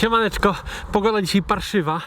Siemaneczko, pogoda dzisiaj parszywa.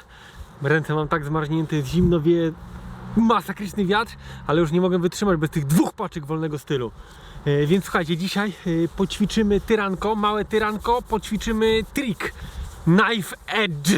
Ręce mam tak zmarznięte, jest zimno, wieje masakryczny wiatr, ale już nie mogę wytrzymać bez tych dwóch paczek wolnego stylu. E, Więc słuchajcie, dzisiaj e, poćwiczymy tyranko, małe tyranko, poćwiczymy trik Knife Edge.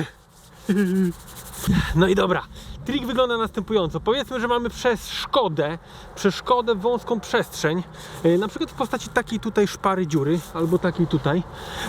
No i dobra. Trik wygląda następująco. Powiedzmy, że mamy przez Szkodę, przez Szkodę wąską przestrzeń, e, na przykład w postaci takiej tutaj szpary dziury, albo takiej tutaj.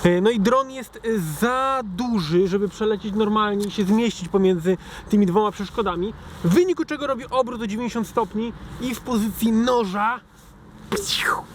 E, No i dron jest e, za duży, żeby przelecieć normalnie i się zmieścić pomiędzy tymi dwoma przeszkodami, w wyniku czego robi obrót o 90 stopni i w pozycji noża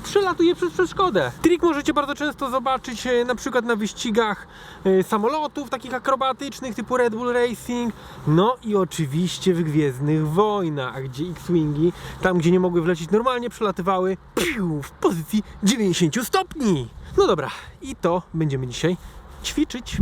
przelatuje przez przeszkodę. Trik możecie bardzo często zobaczyć e, na przykład na wyścigach e, samolotów takich akrobatycznych typu Red Bull Racing, no i oczywiście w Gwiezdnych Wojnach, gdzie X-Wingi, tam gdzie nie mogły wlecieć normalnie, przelatywały w pozycji 90 stopni. No dobra, i to będziemy dzisiaj ćwiczyć.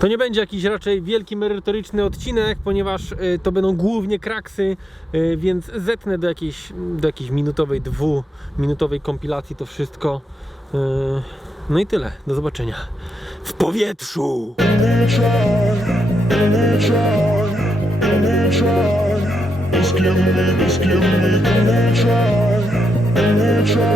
To nie będzie jakiś raczej wielki merytoryczny odcinek, ponieważ y, to będą głównie kraksy, y, więc zetnę do jakiejś, do jakiejś minutowej, dwuminutowej kompilacji to wszystko. Y, no i tyle. Do zobaczenia w powietrzu. Give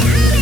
me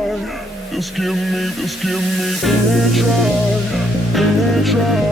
try. Just give me, just give me a try, a try,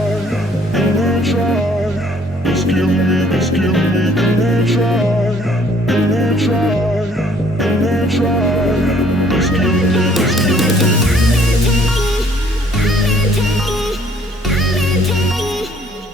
a try. Just give me, just give me a try, a try, a try. Just give me, just give me.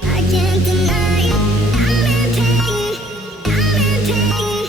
I can't deny. I'm in pain. I'm in pain.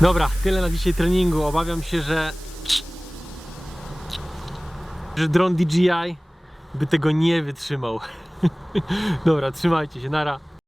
Dobra, tyle na dzisiaj treningu. Obawiam się, że że dron DJI by tego nie wytrzymał. Dobra, trzymajcie się, nara.